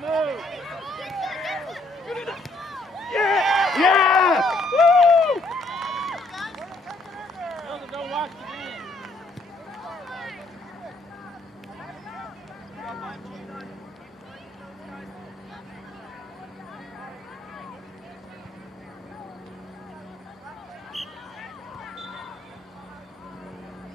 move.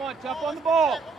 On, tough on the ball.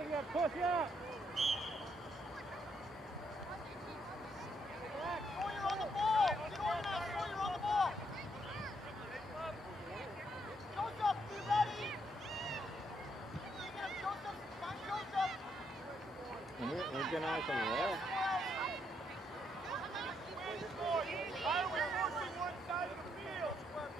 Push up!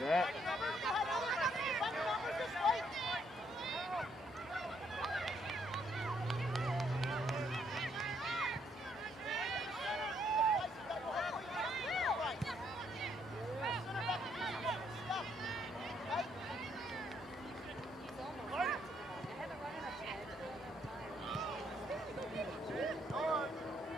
Organize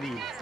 Sachen.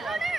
Good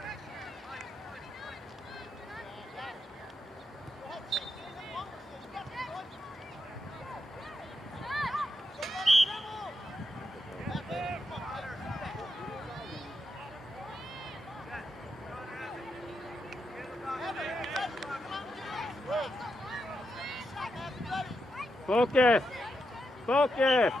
フォーケスフォーケス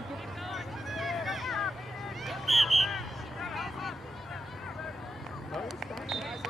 Não está.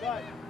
Right.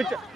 Good job.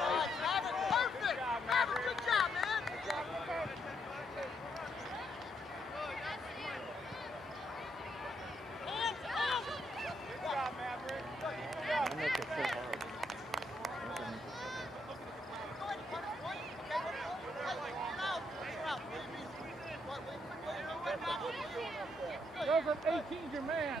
Your man.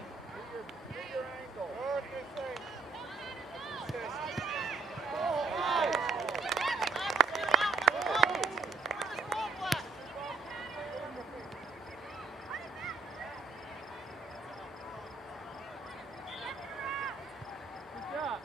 Good job.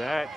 Come on, Jet.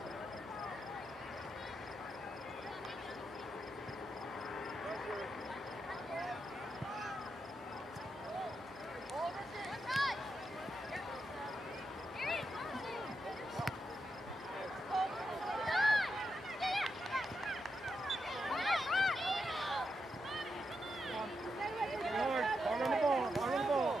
Lord, hard on the ball, hard on the ball.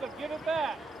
Joseph, give it back.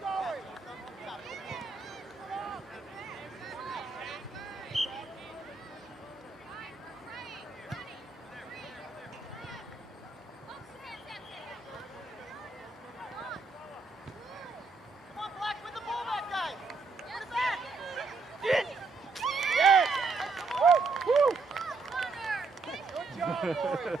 Go for it.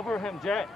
Cover him, Jet.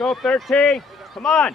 Go 13. Come on.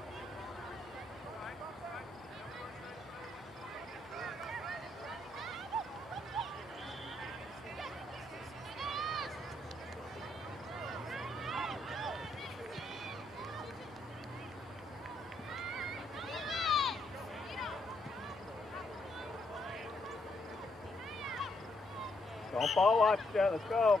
Don't fall watch yet. Let's go.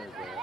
Good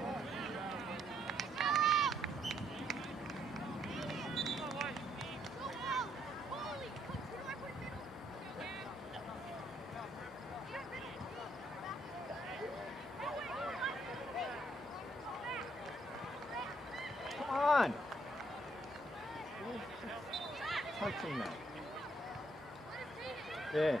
对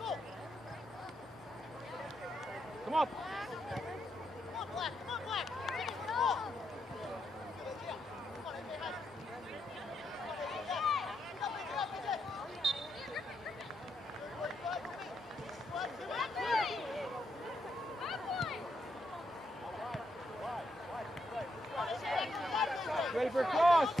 Ready for cross.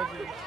Energy.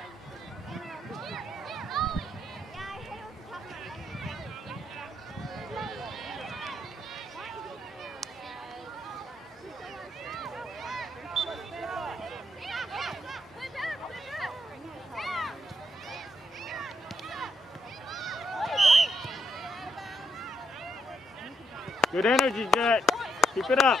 Good energy, Jet. Keep it up.